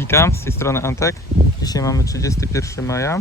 Witam, z tej strony Antek. Dzisiaj mamy 31 maja.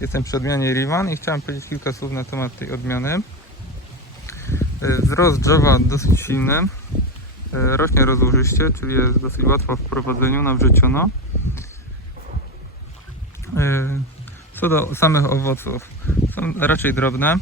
Jestem przy odmianie Rivan i chciałem powiedzieć kilka słów na temat tej odmiany. E, Wzrost drzewa dosyć silny. E, Rośnie rozłożyście, czyli jest dosyć łatwa w prowadzeniu, nawrzeciono. E, Co do samych owoców, są raczej drobne.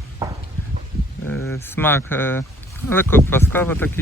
Smak lekko kwaskawy, taki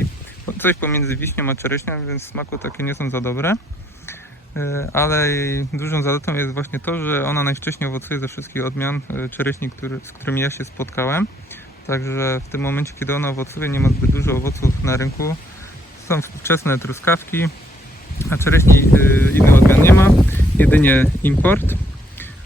coś pomiędzy wiśnią a czereśnią, więc smaku takie nie są za dobre. E, Ale jej dużą zaletą jest właśnie to, że ona najwcześniej owocuje ze wszystkich odmian e, czereśni, który, z którymi ja się spotkałem. Także w tym momencie, kiedy ona owocuje, nie ma zbyt dużo owoców na rynku. Są wczesne truskawki, a czereśni e, innych odmian nie ma, jedynie import.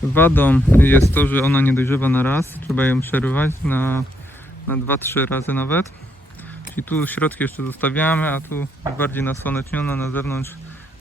Wadą jest to, że ona nie dojrzewa na raz, trzeba ją przerywać na, na 2-3 razy nawet. Czyli tu środki jeszcze zostawiamy, a tu bardziej nasłoneczniona na zewnątrz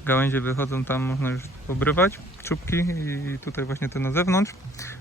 gałęzie wychodzą, tam można już obrywać czubki i tutaj właśnie te na zewnątrz,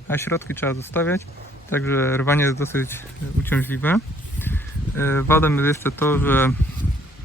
a środki trzeba zostawiać. Także rwanie jest dosyć uciążliwe. E, Wadą jest jeszcze to, że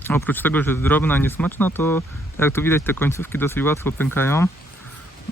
oprócz tego, że jest drobna, niesmaczna, to tak jak tu widać te końcówki dosyć łatwo pękają.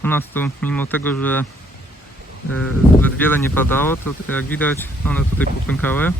U nas tu mimo tego, że e, zbyt wiele nie padało, to jak widać one tutaj popękały.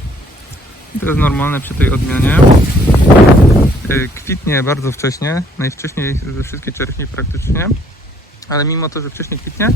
I to jest normalne przy tej odmianie. E, Kwitnie bardzo wcześnie, najwcześniej ze wszystkich czereśni praktycznie, ale mimo to, że wcześniej kwitnie,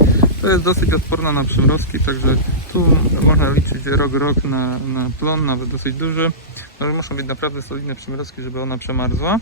to jest dosyć odporna na przymrozki, także tu można liczyć rok, rok na, na plon, nawet dosyć duży. No, muszą być naprawdę solidne przymrozki, żeby ona przemarzła.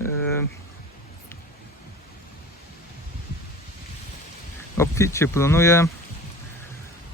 E, Obficie plonuje.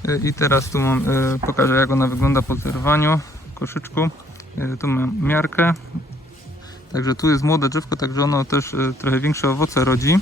E, I teraz tu mam, pokażę jak ona wygląda po zerwaniu koszyczku. Tu mam miarkę. Także tu jest młode drzewko, także ono też e, trochę większe owoce rodzi.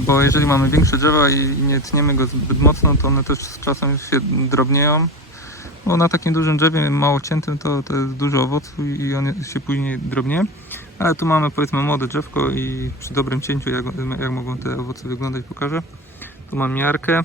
Bo jeżeli mamy większe drzewa i nie tniemy go zbyt mocno, to one też z czasem się drobnieją. Bo na takim dużym drzewie, mało ciętym, to, to jest dużo owocu i on się później drobnie. Ale tu mamy powiedzmy młode drzewko i przy dobrym cięciu, jak, jak mogą te owoce wyglądać, pokażę. Tu mam miarkę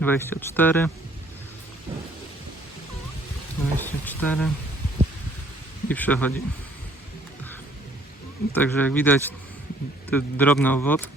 24 24 i przechodzi. Także jak widać ten drobny owoc.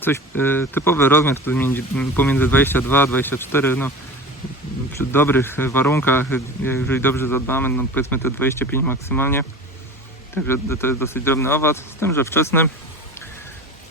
Coś e, typowy rozmiar pomiędzy, pomiędzy 22 a 24 no przy dobrych warunkach jeżeli dobrze zadbamy no powiedzmy te 25 maksymalnie. Także to jest dosyć drobny owoc z tym, że wczesny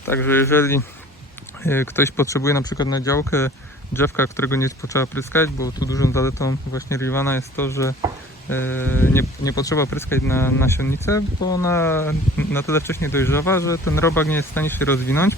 także jeżeli e, ktoś potrzebuje na przykład na działkę drzewka, którego nie potrzeba pryskać, bo tu dużą zaletą właśnie Rivana jest to, że nie, nie potrzeba pryskać na nasionnicę, bo ona na tyle wcześnie dojrzewa, że ten robak nie jest w stanie się rozwinąć.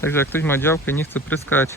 Także jak ktoś ma działkę i nie chce pryskać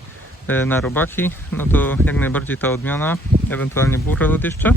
e, na robaki, no to jak najbardziej ta odmiana, ewentualnie burrelot jeszcze.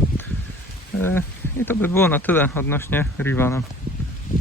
E, I to by było na tyle odnośnie Rivana.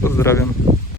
Pozdrawiam.